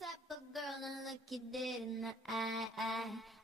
type of girl and look you dead in the eye.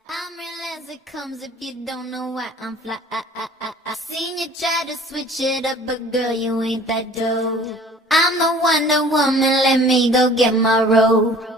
I'm real as it comes if you don't know why I'm fly. I, I, I, I seen you try to switch it up, but girl, you ain't that dope. I'm the Wonder Woman, let me go get my robe.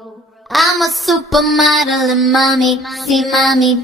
I'm a supermodel and mommy, see mommy.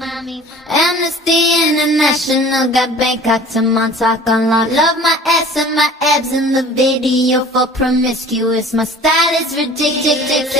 Amnesty International got Bangkok to Montauk unlocked. Love my ass and my abs in the video for promiscuous. My style is ridiculous.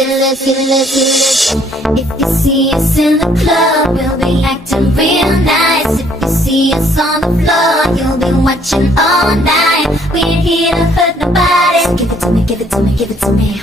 If you see us in the club, we'll be acting real nice. If you see us on the floor, you'll be watching all night. We ain't here to hurt nobody. So give it to me, give it to me, give it to me.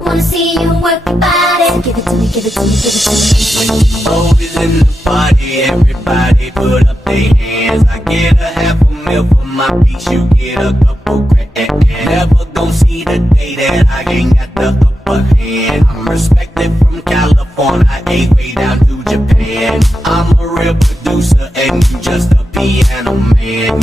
Wanna see you work your body. Give it to me, give it to me, give it to me. Always in the party, everybody put up their hands. I get a half a mil for my you get a couple grand. Never gon' see the day that I ain't got the upper hand. I'm respected from California, way down to Japan. I'm a real producer and you just a piano man.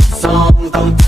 Songs don't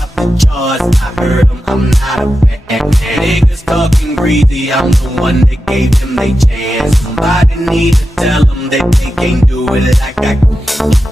I'm the one that gave them they chance. Somebody need to tell them that they can't do it like I can.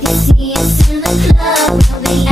You see us in the club, we'll be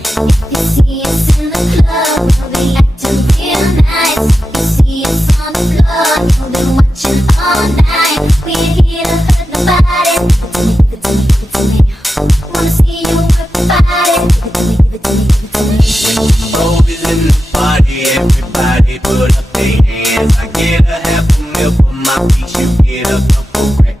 In the party, everybody put up their hands. I get a half a mil for my piece, you get a couple grand.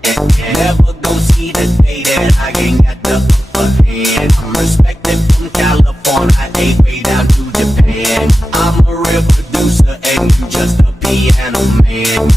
Never gon' see the day that I ain't got the upper hand. I'm respected from California, way down to Japan. I'm a real producer and you just a piano man.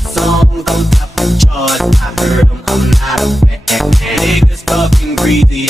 Charts, I I'm not a. Niggas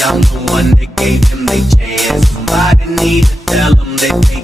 I'm the one that gave them they chance. Somebody need to tell them that they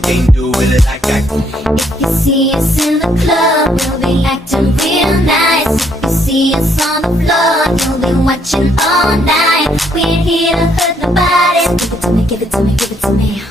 in the club will be acting real nice. You see us on the floor, you'll be watching all night. We here to hurt nobody. Give it to me, give it to me, give it to me.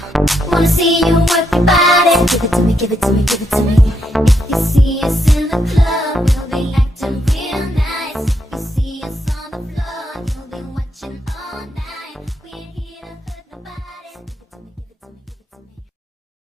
Wanna see you work your body. Give it to me, give it to me, give it to me. If you see us in the club, we'll be acting real nice. You see us on the floor, you'll be watching all night.